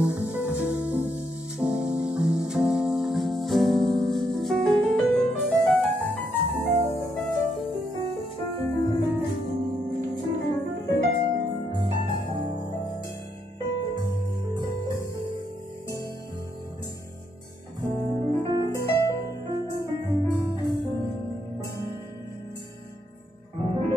Música